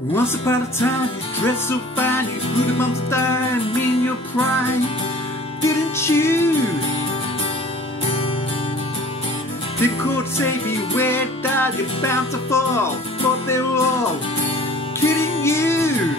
Once upon a time, you dressed so fine, you grew the mums to dime in your prime, didn't you? They could say beware, dog, you're bound to fall, thought they were all kidding you.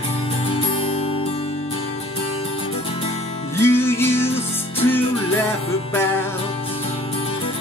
You used to laugh about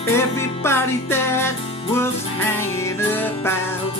everybody that was hanging about,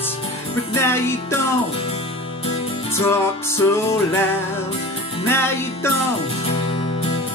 but now you don't talk so loud. Now you don't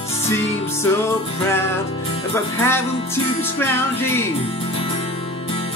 seem so proud about having to be scrounging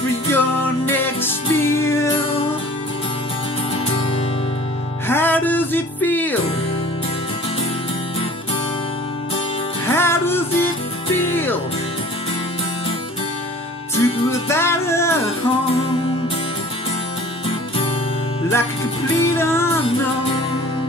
for your next meal. How does it feel? How does it feel to be without a home? Like a complete unknown,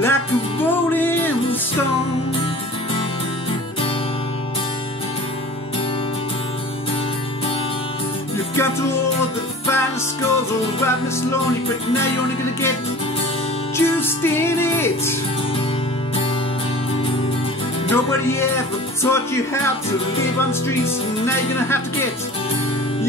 like a rolling stone. You've got all the finest scores, all right, Miss Lonely, but now you're only gonna get juiced in it. Nobody ever taught you how to live on the streets, and now you're gonna have to get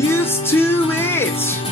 used to it.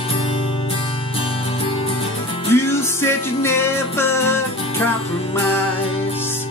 You never compromise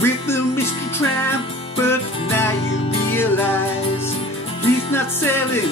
with the mystery tramp, but now you realize he's not selling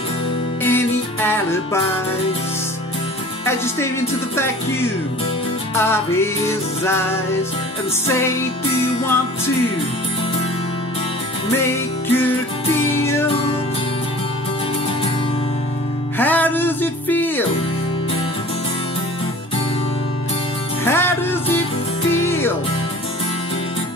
any alibis. As you stare into the vacuum of his eyes and say, Do you want to make your deal? How does it feel?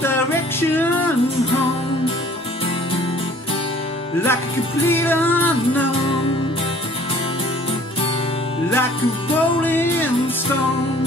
Direction home, like a complete unknown, like a rolling stone?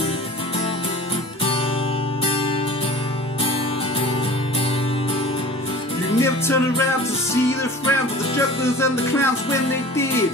You never turn around to see the frowns of the jugglers and the clowns when they did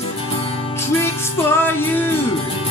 tricks for you.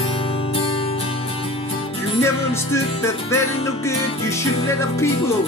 Never understood that that ain't no good. You should let other people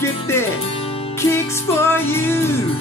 get their kicks for you.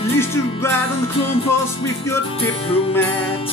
You used to ride on the chrome horse with your diplomat,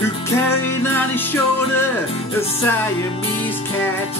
who carried on his shoulder a Siamese cat.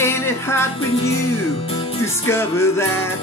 Ain't it hard when you discover that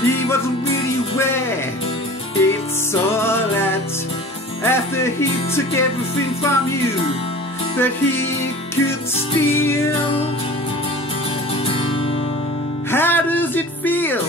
he wasn't really where it's all at? After he took everything from you that he could steal. How does it feel?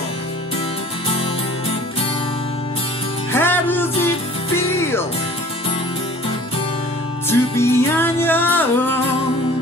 How does it feel to be on your own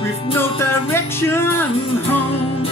with no direction home,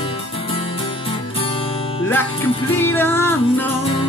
like a complete unknown,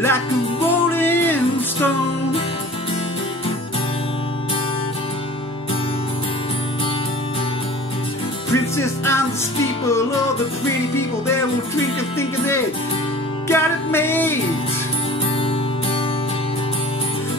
like a rolling stone? Princess on the steeple, all the pretty people there will drink and think they got it made.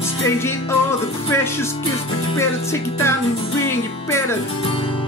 Strange ain't all the precious gifts, but you better take it down and ring, you better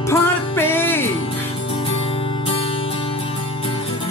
pawn it, babe.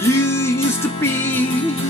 You used to be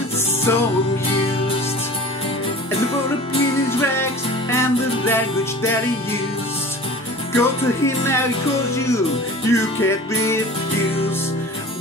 so at the road up in and the language that he used. Go to him now, he calls you, you can't refuse.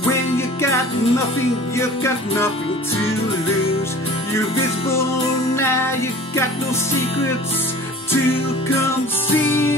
When you got nothing, you've got nothing to lose. You're visible now, you got no secrets to conceal.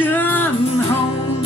vacation home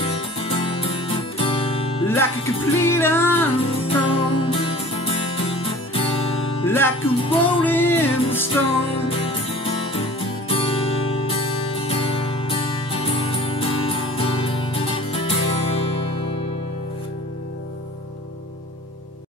like a complete unknown, like a rolling stone.